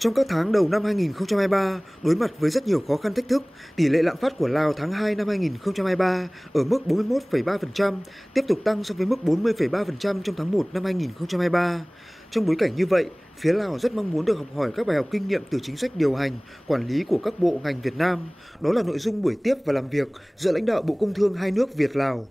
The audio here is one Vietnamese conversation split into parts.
Trong các tháng đầu năm 2023, đối mặt với rất nhiều khó khăn thách thức, tỷ lệ lạm phát của Lào tháng 2 năm 2023 ở mức 41,3%, tiếp tục tăng so với mức 40,3% trong tháng 1 năm 2023. Trong bối cảnh như vậy, phía Lào rất mong muốn được học hỏi các bài học kinh nghiệm từ chính sách điều hành, quản lý của các bộ ngành Việt Nam. Đó là nội dung buổi tiếp và làm việc giữa lãnh đạo Bộ Công Thương hai nước Việt Lào.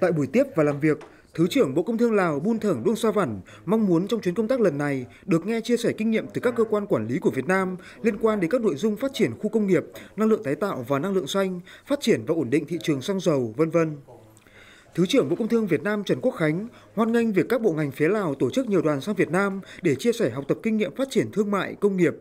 Tại buổi tiếp và làm việc, Thứ trưởng Bộ Công Thương Lào Bun Thưởng Đuông Xoa Vẳn mong muốn trong chuyến công tác lần này được nghe chia sẻ kinh nghiệm từ các cơ quan quản lý của Việt Nam liên quan đến các nội dung phát triển khu công nghiệp, năng lượng tái tạo và năng lượng xanh, phát triển và ổn định thị trường xăng dầu, vân vân. Thứ trưởng Bộ Công Thương Việt Nam Trần Quốc Khánh hoan nghênh việc các bộ ngành phía Lào tổ chức nhiều đoàn sang Việt Nam để chia sẻ học tập kinh nghiệm phát triển thương mại, công nghiệp.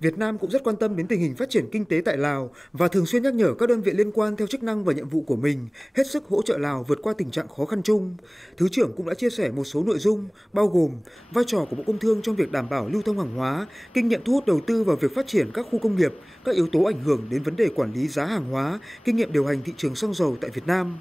Việt Nam cũng rất quan tâm đến tình hình phát triển kinh tế tại Lào và thường xuyên nhắc nhở các đơn vị liên quan theo chức năng và nhiệm vụ của mình hết sức hỗ trợ Lào vượt qua tình trạng khó khăn chung. Thứ trưởng cũng đã chia sẻ một số nội dung bao gồm vai trò của Bộ Công Thương trong việc đảm bảo lưu thông hàng hóa, kinh nghiệm thu hút đầu tư vào việc phát triển các khu công nghiệp, các yếu tố ảnh hưởng đến vấn đề quản lý giá hàng hóa, kinh nghiệm điều hành thị trường xăng dầu tại Việt Nam.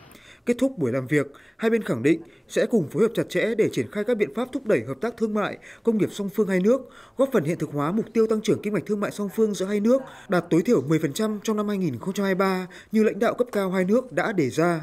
Kết thúc buổi làm việc, hai bên khẳng định sẽ cùng phối hợp chặt chẽ để triển khai các biện pháp thúc đẩy hợp tác thương mại, công nghiệp song phương hai nước, góp phần hiện thực hóa mục tiêu tăng trưởng kinh mạch thương mại song phương giữa hai nước đạt tối thiểu 10% trong năm 2023 như lãnh đạo cấp cao hai nước đã đề ra.